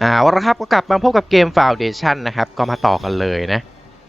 เอาละครับก็กลับมาพบกับเกม Foundation นะครับ ก็มาต่อกันเลยนะ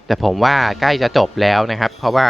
แต่ผมว่าใกล้จะจบแล้วนะครับ เพราะว่า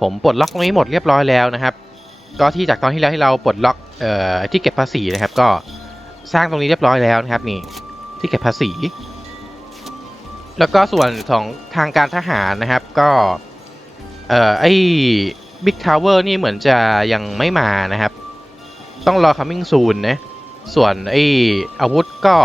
ผมปลดล็อกตรงนี้หมดเรียบร้อยแล้วนะครับ ก็ที่จากตอนที่แล้วที่เราปลดล็อกเอ่อที่เก็บภาษีนะครับ ก็สร้างตรงนี้เรียบร้อยแล้วนะครับนี่ที่เก็บภาษี แล้วก็ส่วนของทางการทหารนะครับ ก็เอ่อไอ บิ๊กทาวเวอร์นี่เหมือนจะยังไม่มานะครับ ต้องรอ coming soon นะ ส่วนไอ้อาวุธก็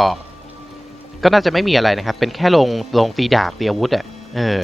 ก็น่าจะไม่มีอะไรนะครับ เป็นแค่ลงลงตีดาบตีอาวุธอะ่ะ เออ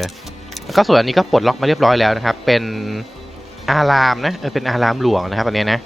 แล้วก็ส่วนอันนี้ก็ปลดล็อกมาเรียบร้อยแล้วนะครับ เป็นอารามนะ เออ เป็นอารามหลวงนะครับอันนี้นะ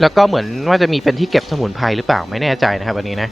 แล้วก็เหมือนว่าจะมีเป็นที่เก็บสมุนไพรหรือเปล่าไม่แน่ใจนะครับอันนี้นะ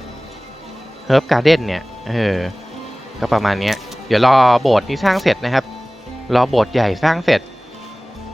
Herb Garden เดนเนี่ย เออ ก็ประมาณนี้ เดี๋ยวรอโบสถ์ที่สร้างเสร็จนะครับ รอโบสถ์ใหญ่สร้างเสร็จ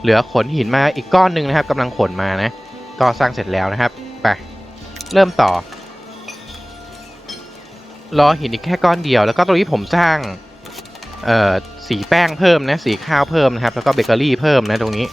เหลือขนหินมาอีกก้อนหนึ่งนะครับกำลังขนมานะ ก็สร้างเสร็จแล้วนะครับไปเริ่มต่อ รอหินอีกแค่ก้อนเดียว แล้วก็ตรงนี้ผมสร้างเอ่อสีแป้งเพิ่มนะสีข้าวเพิ่มนะครับ แล้วก็เบเกอรี่เพิ่มนะตรงนี้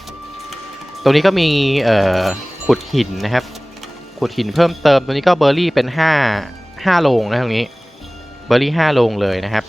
ตรงนี้ก็มีเอ่อขุดหินนะครับ ขุดหินเพิ่มเติม ตรงนี้ก็เบอร์รี่เป็นห้าห้าโลงนะตรงนี้เบอร์รี่ห้าโลงเลยนะครับ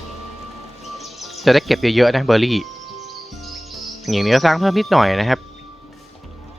จะได้เก็บเยอะๆนะเบอร์รี่ อย่างนี้ก็สร้างเพิ่มนิดหน่อยนะครับ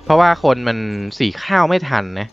เพราะว่าคนมันสีข้าวไม่ทันนะ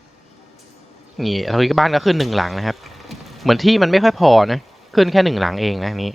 นี่ตรงนี้ก็บ้านก็ขึ้นหนึ่งหลังนะครับ เหมือนที่มันไม่ค่อยพอนะ ขึ้นแค่หนึ่งหลังเองนะนี้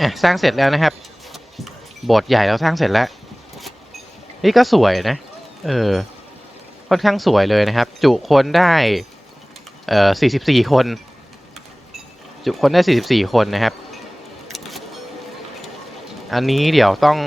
อะสร้างเสร็จแล้วนะครับบสถ์ใหญ่เราสร้างเสร็จแล้ว นี่ก็สวยนะ เออ ค่อนข้างสวยเลยนะครับ จุคนได้ เอ่อสี่สิบสี่คน จุคนได้สี่สิบสี่คนนะครับ อันนี้เดี๋ยวต้อง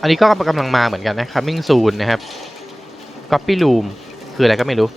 อันนี้ก็กำลังมาเหมือนกันนะ coming soon นะครับ copy room คืออะไรก็ไม่รู้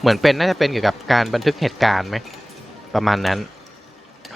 เหมือนเป็นน่าจะเป็นเกี่ยวกับการบันทึกเหตุการณ์ไหม ประมาณนั้น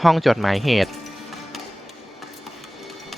ห้องจดหมายเหตุ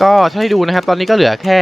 ก็ถ้าให้ดูนะครับ ตอนนี้ก็เหลือแค่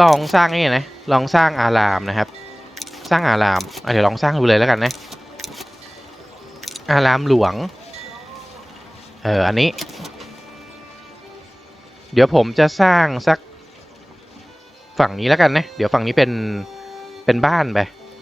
ลองสร้างนี่นะ ลองสร้างอารามนะครับ สร้างอารามเดี๋ยวลองสร้างดูเลยแล้วกันนะ อารามหลวง เออ อันนี้ เดี๋ยวผมจะสร้างสักฝั่งนี้แล้วกันนะ เดี๋ยวฝั่งนี้เป็นเป็นบ้านไป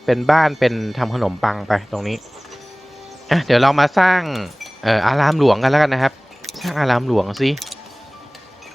เป็นบ้านเป็นทำขนมปังไปตรงนี้อะเดี๋ยวเรามาสร้างเอ่ออารามหลวงกันแล้วกันนะครับ สร้างอารามหลวงสิ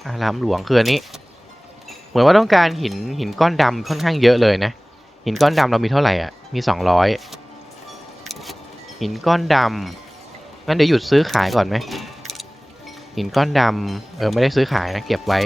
อารามหลวงคืออันนี้ เหมือนว่าต้องการหินหินก้อนดำค่อนข้างเยอะเลยนะ หินก้อนดำเรามีเท่าไหร่อะ มีสองร้อยหินก้อนดำงั้นเดี๋ยวหยุดซื้อขายก่อนไหม หินก้อนดำเออไม่ได้ซื้อขายนะเก็บไว้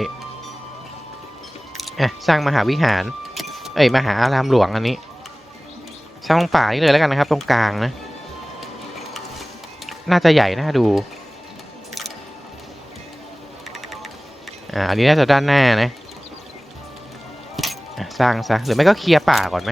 อะสร้างมหาวิหาร เอ้ยมหาอารามหลวงอันนี้ สร้างป่านี่เลยแล้วกันนะครับ ตรงกลางนะ น่าจะใหญ่น่าดูอ่าอันนี้น่าจะด้านหน้านะสร้างซะหรือไม่ก็เคลียร์ป่าก่อนไหม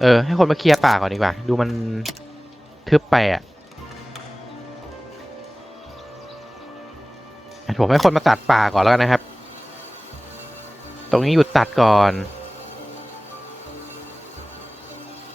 เออ ให้คนมาเคลียร์ป่าก่อนดีกว่า ดูมันทึบไปอะ ผมให้คนมาตัดป่าก่อนแล้วกันนะครับ ตรงนี้หยุดตัดก่อน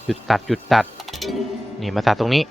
หยุดตัดหยุดตัด นี่มาตัดตรงนี้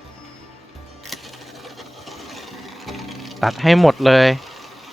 ตัดให้หมดเลย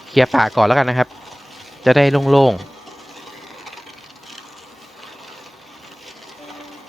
เคลียร์ป่าก่อนแล้วกันนะครับ จะได้โล่งๆ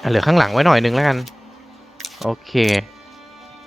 อะเหลือข้างหลังไว้หน่อยนึงแล้วกัน โอเค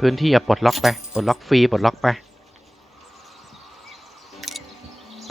พื้นที่อะปลดล็อกไป ปลดล็อกฟรี ปลดล็อกไป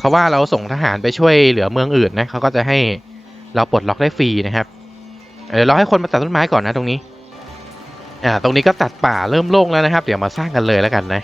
เพราะว่าเราส่งทหารไปช่วยเหลือเมืองอื่นนะเขาก็จะให้เราปลดล็อกได้ฟรีนะครับเดี๋ยวเราให้คนมาตัดต้นไม้ก่อนนะตรงนี้อ่าตรงนี้ก็ตัดป่าเริ่มโล่งแล้วนะครับ เดี๋ยวมาสร้างกันเลยแล้วกันนะ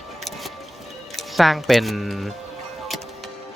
สร้างเป็น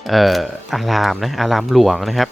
เอ่ออารามนะอารามหลวงนะครับ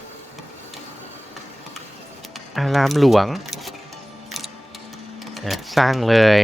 อารามหลวงอะสร้างเลย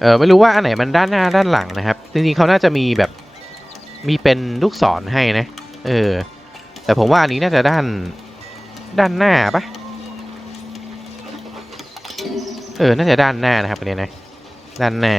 เออไม่รู้ว่าอันไหนมันด้านหน้าด้านหลังนะครับ จริงๆเขาน่าจะมีแบบมีเป็นลูกศรให้นะ เออ แต่ผมว่าอันนี้น่าจะด้านด้านหน้าปะเออ น่าจะด้านหน้านะครับอันนี้นะ ด้านหน้า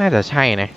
น่าจะใช่นะ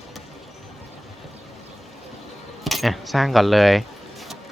อะสร้างก่อนเลย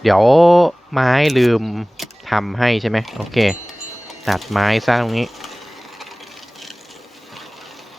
เดี๋ยวไม้ลืมทำให้ใช่ไหมโอเค ตัดไม้สร้างตรงนี้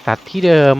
ตัดที่เดิม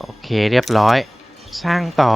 โอเคเรียบร้อย สร้างต่อ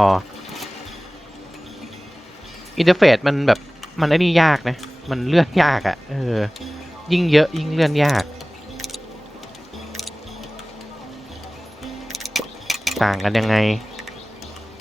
อินเทอร์เฟซมันแบบ มันไอ้นี่ยากนะ มันเลื่อนยากอะ่ะ เออ ยิ่งเยอะยิ่งเลื่อนยาก ต่างกันยังไง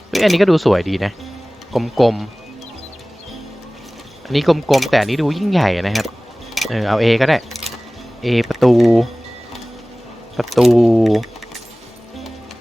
เฮ้ยอันนี้ก็ดูสวยดีนะ กลม อันนี้กลมๆแต่อันนี้ดูยิ่งใหญ่นะครับ เออเอา A ก็ได้ A ประตู ประตู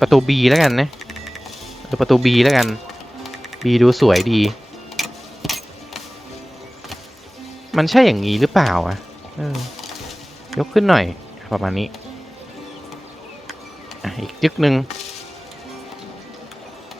ประตู B แล้วกันนะเออประตู B แล้วกัน B ดูสวยดี มันใช่อย่างนี้หรือเปล่าอะออยกขึ้นหน่อยประมาณนี้อีกจึกหนึ่ง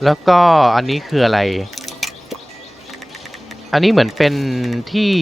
แล้วก็อันนี้คืออะไร อันนี้เหมือนเป็นที่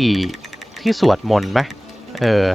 ที่สวดมนต์ไหมเออ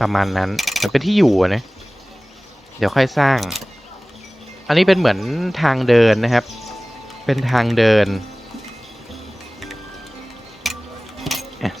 ประมาณนั้นเหมือนเป็นที่อยู่นะ เดี๋ยวค่อยสร้าง อันนี้เป็นเหมือนทางเดินนะครับ เป็นทางเดิน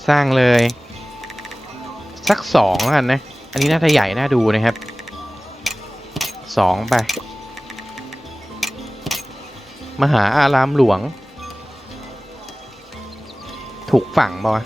สร้างเลย สักสองแล้วกันนะ อันนี้น่าจะใหญ่น่าดูนะครับ สองไป มหาอารามหลวง ถูกฝั่งปะวะ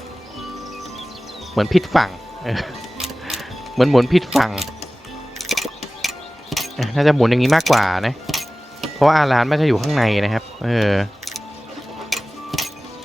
เหมือนผิดฝั่งเหมือนหมุนผิดฝั่งน่าจะหมุนอย่างนี้มากกว่านะ เพราะว่าอารามมันจะอยู่ข้างในนะครับ เออ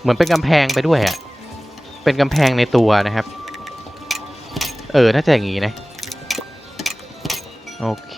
เหมือนเป็นกำแพงไปด้วยอะ่ะเป็นกำแพงในตัวนะครับ เออ น่าจะอย่างนี้นะ โอเค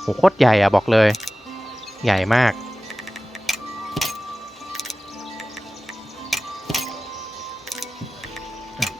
โหโคตรใหญ่อะบอกเลย ใหญ่มาก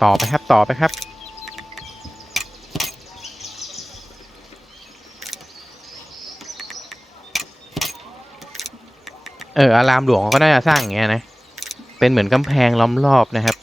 ต่อไปครับต่อไปครับ เอออารามหลวงเขาก็น่าจะสร้างอย่างเงี้ยนะ เป็นเหมือนกำแพงล้อมรอบนะครับ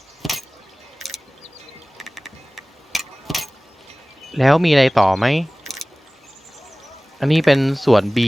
แล้วมีอะไรต่อไหม อันนี้เป็นส่วน B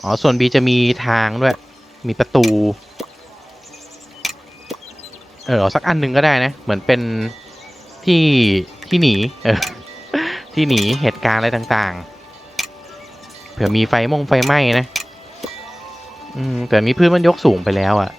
อ๋อ ส่วน B จะมีทางด้วย มีประตู เออสักอันหนึ่งก็ได้นะ เหมือนเป็นที่ที่หนี เออ ที่หนีเหตุการณ์อะไรต่างๆ เผื่อมีไฟมงไฟไหม้นะ อืม แต่มีพื้นมันยกสูงไปแล้วอะ่ะ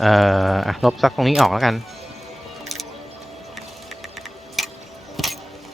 เอ่ออะลบซักตรงนี้ออกแล้วกัน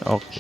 โอเค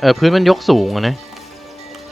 เออพื้นมันยกสูงนะ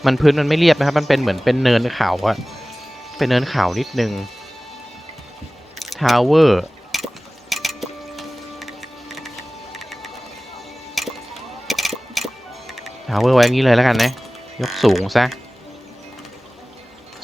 มันพื้นมันไม่เรียบนะครับ มันเป็นเหมือนเป็นเนินเขาอะเป็นเนินเขานิดนึง ทาวเวอร์ ทาวเวอร์ไว้งนี้เลยแล้วกันนะ ยกสูงซะ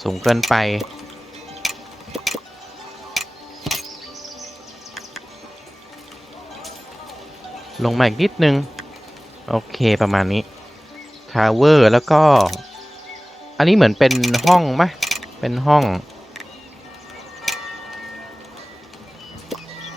สูงเกินไป ลงมาอีกนิดนึง โอเคประมาณนี้ ทาวเวอร์แล้วก็ อันนี้เหมือนเป็นห้องไหมเป็นห้อง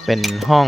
เป็นห้อง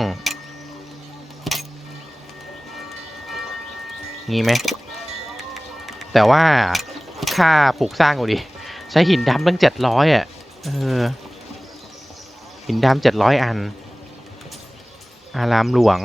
งี้ไหมแต่ว่าค่าปลูกสร้างกูดิ ใช้หินดำตั้งเจ็ดร้อยอะเออหินดำเจ็ดร้อยอัน อารามหลวง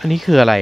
อันนี้คืออะไร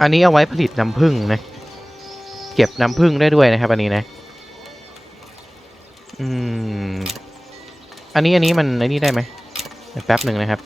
อันนี้เอาไว้ผลิตน้ำผึ้งนะ เก็บน้ำผึ้งได้ด้วยนะครับ อันนี้นะ อืม อันนี้อันนี้มันไอ้นี่ได้ไหมแป๊บหนึ่งนะครับ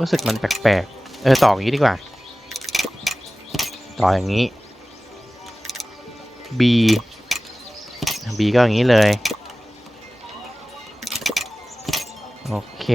รู้สึกมันแปลกๆ เออต่ออย่างนี้ดีกว่า ต่ออย่างนี้ B B ก็อย่างนี้เลย โอเค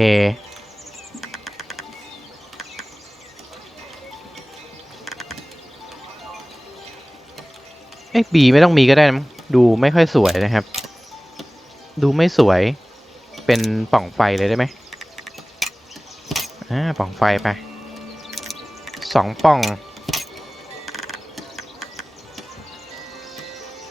อ้ย B ไม่ต้องมีก็ได้นะดูไม่ค่อยสวยนะครับ ดูไม่สวย เป็นป่องไฟเลยได้ไหมอ่าป่องไฟไปสองป่อง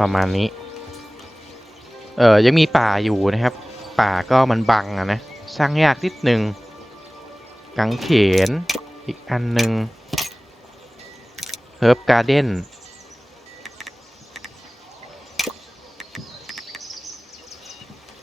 ประมาณนี้ เออยังมีป่าอยู่นะครับ ป่าก็มันบังอะนะ สร้างยากนิดนึงกังเขน อีกอันหนึ่งเฮิร์บการ์เด้น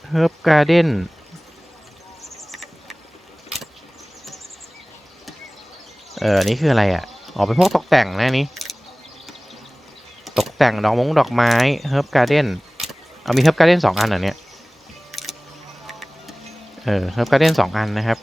เฮิร์บการ์เด้นเออ นี่คืออะไรอะอ๋อเป็นพวกตกแต่งนะนนี้ ตกแต่งดอกมงดอกไม้ เฮิร์บการ์เด้น เอามีเฮิร์บการ์เด้นสองอันเหรอเนี่ย เออเฮิร์บการ์เด้นสองอันนะครับ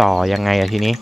ต่อยังไงอะทีนี้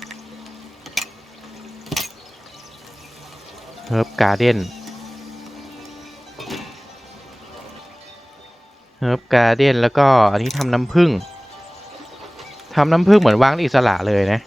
เฮิร์บการ์เด้นเฮิร์บการ์เด้นแล้วก็อันนี้ทำน้ำผึ้งทำน้ำผึ้งเหมือนวางอิสระเลยนะ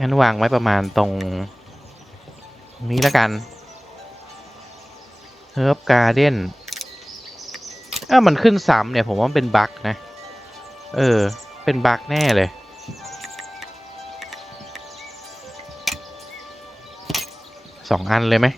งั้นวางไว้ประมาณตรง นี้แล้วกันเฮิร์บการ์เด้น ออมันขึ้นซ้ำเนี่ย ผมว่ามันเป็นบั๊กนะ เออ เป็นบั๊กแน่เลย สองอันเลยไหม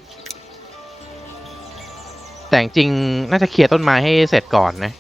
แต่จริงน่าจะเคลียร์ต้นไม้ให้เสร็จก่อนนะ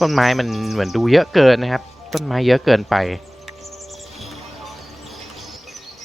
ต้นไม้มันเหมือนดูเยอะเกินนะครับ ต้นไม้เยอะเกินไป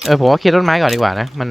เออผมว่าเคลียร์ต้นไม้ก่อนดีกว่านะ มัน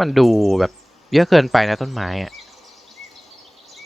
มันดูแบบเยอะเกินไปนะต้นไม้อะ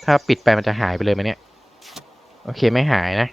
ถ้าปิดไปมันจะหายไปเลยไหมเนี่ย โอเคไม่หายนะ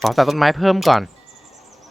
ขอตัดต้นไม้เพิ่มก่อน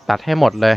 ตัดให้หมดเลย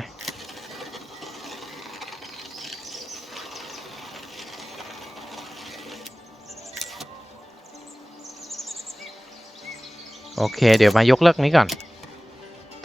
โอเค เดี๋ยวมายกเลิกนี้ก่อน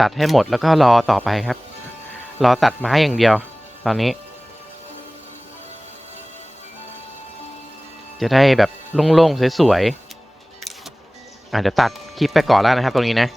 ตัดให้หมดแล้วก็รอต่อไปครับ รอตัดไม้อย่างเดียว ตอนนี้ จะได้แบบโล่งๆสวยๆอะเดี๋ยวตัดคลิปไปก่อนแล้วนะครับ ตรงนี้นะ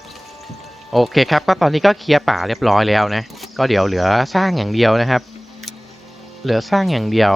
โอเคครับ ก็ตอนนี้ก็เคลียร์ป่าเรียบร้อยแล้วนะ ก็เดี๋ยวเหลือสร้างอย่างเดียวนะครับ เหลือสร้างอย่างเดียว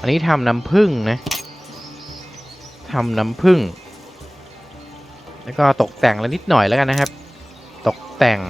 อันนี้ทำน้ำผึ้งนะทำน้ำผึ้งแล้วก็ตกแต่งแล้วนิดหน่อยแล้วกันนะครับ ตกแต่ง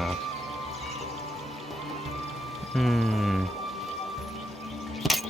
อืม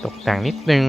ตกแต่งนิดนึง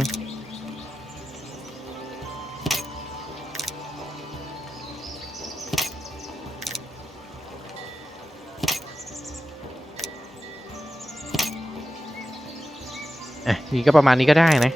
อะนี่ก็ประมาณนี้ก็ได้นะ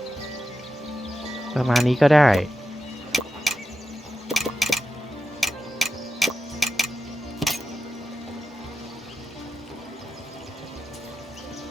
ประมาณนี้ก็ได้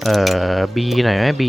เอ่อ B หน่อยไหม B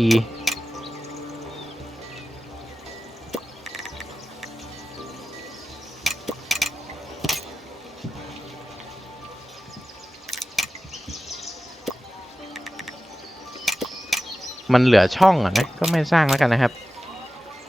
มันเหลือช่องอะนะก็ไม่สร้างแล้วกันนะครับ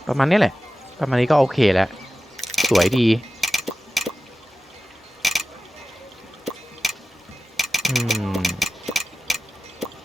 ประมาณนี้แหละ ประมาณนี้ก็โอเคแล้ว สวยดี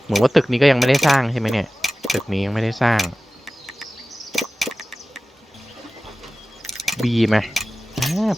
เหมือนว่าตึกนี้ก็ยังไม่ได้สร้างใช่ไหมเนี่ย ตึกนี้ยังไม่ได้สร้าง B ไหม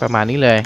ประมาณนี้เลย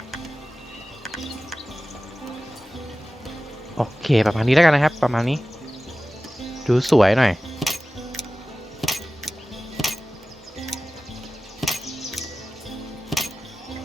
โอเคประมาณนี้แล้วกันนะครับ ประมาณนี้ ดูสวยหน่อย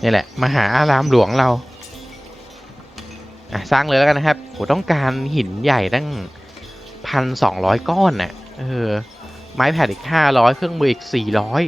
นี่แหละมาหาอารามหลวงเราอะสร้างเลยแล้วกันนะครับผมต้องการหินใหญ่ตั้งพันสองร้อยก้อนน่ะเออไม้แผ่นอีกห้าร้อยเครื่องมืออีกสี่ร้อย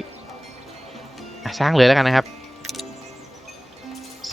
อะสร้างเลยแล้วกันนะครับ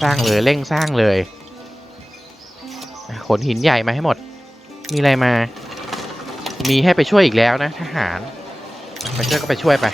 สร้างเลยเร่งสร้างเลยขนหินใหญ่มาให้หมด มีอะไรมา มีให้ไปช่วยอีกแล้วนะทหาร ไปช่วยก็ไปช่วยไป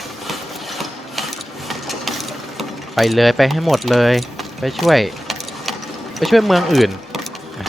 ไปเลยไปให้หมดเลย ไปช่วย ไปช่วยเมืองอื่น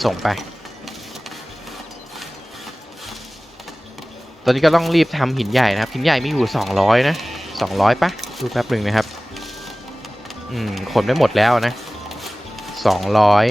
ส่งไป ตอนนี้ก็ต้องรีบทำหินใหญ่นะครับ หินใหญ่มีอยู่สองร้อยนะสองร้อยปะดูแป๊บหนึ่งนะครับ อืมขนไปหมดแล้วนะสองร้อย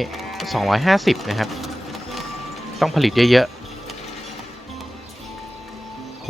สองร้อยห้าสิบนะครับ ต้องผลิตเยอะๆ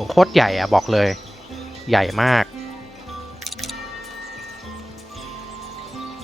โคตรใหญ่อะบอกเลย ใหญ่มาก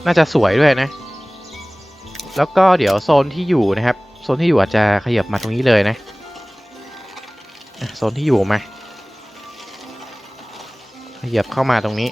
น่าจะสวยด้วยนะ แล้วก็เดี๋ยวโซนที่อยู่นะครับ โซนที่อยู่อาจจะขยับมาตรงนี้เลยนะ โซนที่อยู่มา ขยับเข้ามาตรงนี้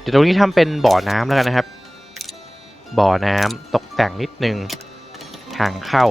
เดี๋ยวตรงนี้ทำเป็นบ่อน้ำแล้วกันนะครับ บ่อน้ำตกแต่งนิดนึงทางเข้า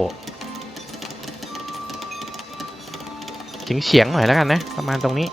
เฉียงเฉียงๆหน่อยแล้วกันนะ ประมาณตรงนี้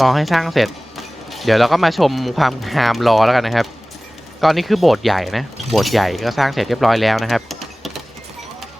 รอให้สร้างเสร็จ เดี๋ยวเราก็มาชมความงามรอแล้วกันนะครับก็อนนี้คือโบสถ์ใหญ่นะ โบสถ์ใหญ่ก็สร้างเสร็จเรียบร้อยแล้วนะครับ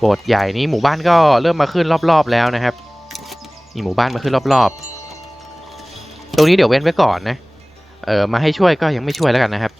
โบสถ์ใหญ่นี้หมู่บ้านก็เริ่มมาขึ้นรอบๆแล้วนะครับมีหมู่บ้านมาขึ้นรอบๆ ตรงนี้เดี๋ยวเว้นไว้ก่อนนะ เออมาให้ช่วยก็ยังไม่ช่วยแล้วกันนะครับ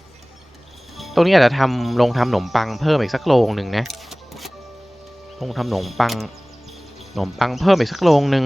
ตรงนี้อาจจะทำลงทำขนมปังเพิ่มอีกสักโรงหนึ่งนะลงทำขนมปัง ขนมปังเพิ่มอีกสักโรงหนึ่ง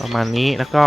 ประมาณนี้แล้วก็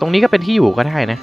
ตรงนี้ก็เป็นที่อยู่ก็ได้นะ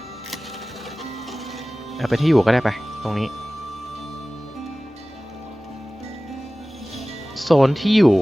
เอาไปนที่อยู่ก็ได้ไป ตรงนี้ โซนที่อยู่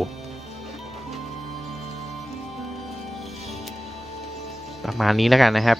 ประมาณนี้แล้วกันนะครับ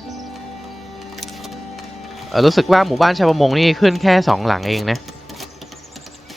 รู้สึกว่าหมู่บ้านชาวประมงนี่ขึ้นแค่สองหลังเองนะ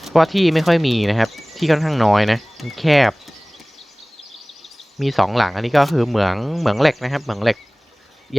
เพราะที่ไม่ค่อยมีนะครับ ที่ค่อนข้างน้อยนะมันแคบ มีสองหลังอันนี้ก็คือเหมืองเหมืองเหล็กนะครับ เหมืองเหล็ก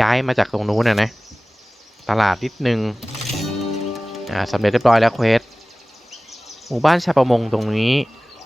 ย้ายมาจากตรงนู้นนะนะ ตลาดนิดนึง อ่าสำเร็จเรียบร้อยแล้วเควส หมู่บ้านชาวประมงตรงนี้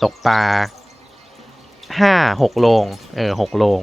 ตกปลาห้าหกโรงเออหกโรง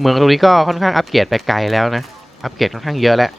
เมืองตรงนี้ก็ค่อนข้างอัปเกรดไปไกลแล้วนะ อัปเกรดค่อนข้างเยอะแล้ว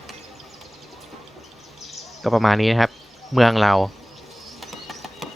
ก็ประมาณนี้นะครับ เมืองเรา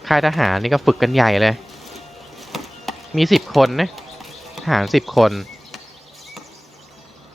ค่ายทหารนี่ก็ฝึกกันใหญ่เลย มีสิบคนนะทหารสิบคน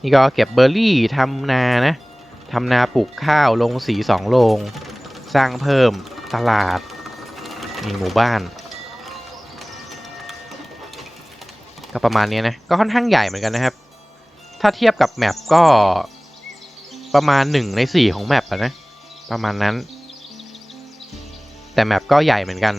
นี่ก็เก็บเบอร์รี่ทำนานะทำนาปลูกข้าวลงสีสองโรงสร้างเพิ่มตลาด มีหมู่บ้าน ก็ประมาณนี้นะ ก็ค่อนข้างใหญ่เหมือนกันนะครับ ถ้าเทียบกับแมปก็ประมาณหนึ่งในสี่ของแมปอะนะ ประมาณนั้น แต่แมปก็ใหญ่เหมือนกัน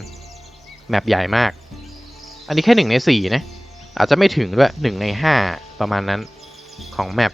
แมปใหญ่มาก อันนี้แค่หนึ่งในสี่นะ อาจจะไม่ถึงด้วยหนึ่งในห้าประมาณนั้นของแมป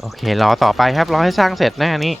โอเค รอต่อไปครับรอให้สร้างเสร็จนะอันนี้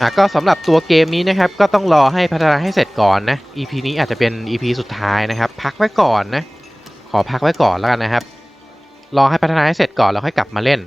อะก็สำหรับตัวเกมนี้นะครับ ก็ต้องรอให้พัฒนาให้เสร็จก่อนนะ EP นี้อาจจะเป็น EP สุดท้ายนะครับ พักไว้ก่อนนะ ขอพักไว้ก่อนแล้วกันนะครับ รอให้พัฒนาให้เสร็จก่อนแล้วค่อยกลับมาเล่น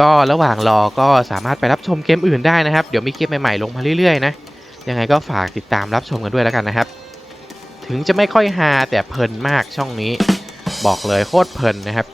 ก็ระหว่างรอก็สามารถไปรับชมเกมอื่นได้นะครับ เดี๋ยวมีเกมใหม่ๆลงมาเรื่อยๆนะยังไงก็ฝากติดตามรับชมกันด้วยแล้วกันนะครับ ถึงจะไม่ค่อยฮาแต่เพลินมากช่องนี้ บอกเลยโคตรเพลินนะครับ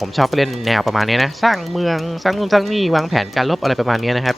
ผมชอบไปเล่นแนวประมาณนี้นะ สร้างเมืองสร้างนู่นสร้างนี่วางแผนการลบอะไรประมาณนี้นะครับ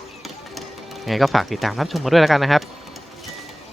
ยังไงก็ฝากติดตามรับชมมาด้วยแล้วกันนะครับ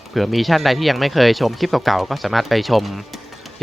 เผื่อมีท่นใดที่ยังไม่เคยชมคลิปเก่าๆก็สามารถไปชม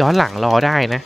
ย้อนหลังรอได้นะ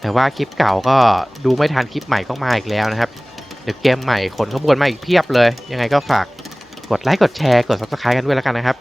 แต่ว่าคลิปเก่าก็ดูไม่ทันคลิปใหม่ก็มาอีกแล้วนะครับ เดี๋ยวเกมใหม่ขนขบวนมาอีกเพียบเลย ยังไงก็ฝากกดไลค์กดแชร์กด subscribe กันด้วยแล้วกันนะครับ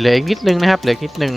เหลืออีกนิดนึงนะครับเหลืออีกนิดนึง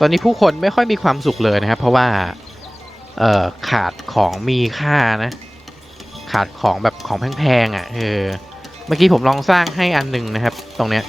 ตอนนี้ผู้คนไม่ค่อยมีความสุขเลยนะครับ เพราะว่าเอ่อขาดของมีค่านะ ขาดของแบบของแพงๆอะเออเมื่อกี้ผมลองสร้างให้อันหนึงนะครับ ตรงเนี้ย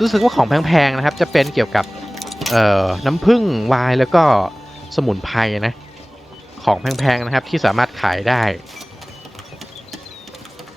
รู้สึกว่าของแพงๆนะครับ จะเป็นเกี่ยวกับเอ่อน้ำผึ้งวน์แล้วก็สมุนไพรนะ ของแพงๆนะครับที่สามารถขายได้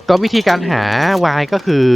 ก็วิธีการหาวายก็คือ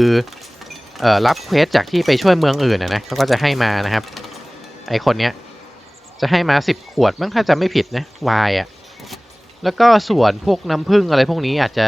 รับเควสจากที่ไปช่วยเมืองอื่นนะนะเขาก็จะให้มานะครับ ไอคนเนี้ยจะให้มาสิบขวดมั้งถ้าจะไม่ผิดนะวายอะแล้วก็ส่วนพวกน้ำผึ้งอะไรพวกนี้อาจจะ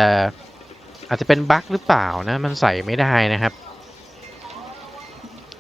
อาจจะเป็นบั๊กหรือเปล่านะ มันใส่ไม่ได้นะครับ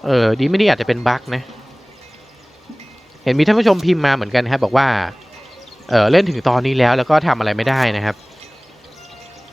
เออดีไม่ดีอาจจะเป็นบั๊กนะ เห็นมีท่านผู้ชมพิมพ์มาเหมือนกันนะครับบอกว่า เออเล่นถึงตอนนี้แล้วแล้วก็ทำอะไรไม่ได้นะครับ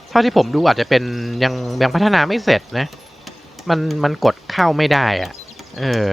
เท่าที่ผมดูอาจจะเป็นยังยังพัฒนาไม่เสร็จนะ มันมันกดเข้าไม่ได้อะเออ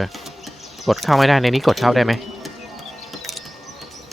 กดเข้าไม่ได้ในนี้กดเข้าได้ไหม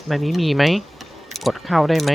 ในนี้มีไหม กดเข้าได้ไหม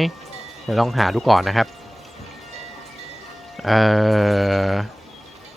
เดี๋ยวลองหาดูก่อนนะครับ เออ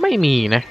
ไม่มีนะ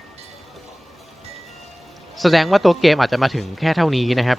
แสดงว่าตัวเกมอาจจะมาถึงแค่เท่านี้นะครับ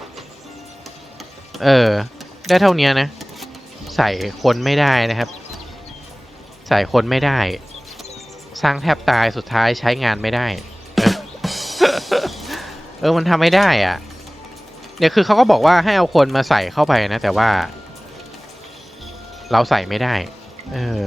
เออ ได้เท่านี้นะ ใส่คนไม่ได้นะครับ ใส่คนไม่ได้ สร้างแทบตายสุดท้ายใช้งานไม่ได้เออเออมันทำไม่ได้อะ เนี่ยคือเขาก็บอกว่าให้เอาคนมาใส่เข้าไปนะ แต่ว่า เราใส่ไม่ได้ เออ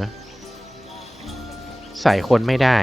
ใส่คนไม่ได้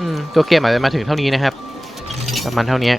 อืม ตัวเกมอาจจะมาถึงเท่านี้นะครับ ประมาณเท่านี้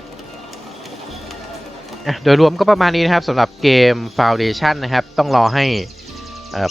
โดยรวมก็ประมาณนี้นะครับสำหรับเกม Foundation นะครับ ต้องรอให้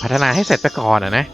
พัฒนาให้เสร็จไปก่อนอะนะ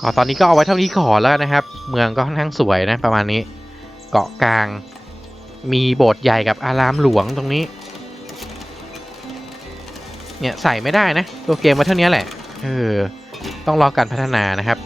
ก็ตอนนี้ก็เอาไว้เท่านี้ก่อนแล้วนะครับ เมืองก็ค่อนข้างสวยนะประมาณนี้ เกาะกลาง มีโบสถ์ใหญ่กับอารามหลวงตรงนี้ เนี่ยใส่ไม่ได้นะ ตัวเกมมาเท่านี้แหละ เออ ต้องรอการพัฒนานะครับ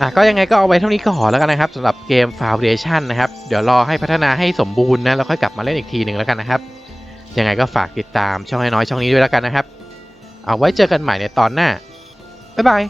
อะก็ยังไงก็เอาไว้เท่านี้ก่อนแล้วกันนะครับสำหรับเกม Foundation นะครับ เดี๋ยวรอให้พัฒนาให้สมบูรณ์นะแล้วค่อยกลับมาเล่นอีกทีหนึ่งแล้วกันนะครับ ยังไงก็ฝากติดตามช่องให้น้อยช่องนี้ด้วยแล้วกันนะครับ เอาไว้เจอกันใหม่ในตอนหน้า บ๊ายบาย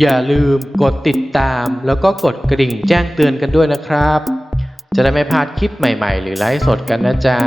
อย่าลืมกดติดตามแล้วก็กดกระดิ่งแจ้งเตือนกันด้วยนะครับ จะได้ไม่พลาดคลิปใหม่ ๆ หรือไลฟ์สดกันนะจ๊ะ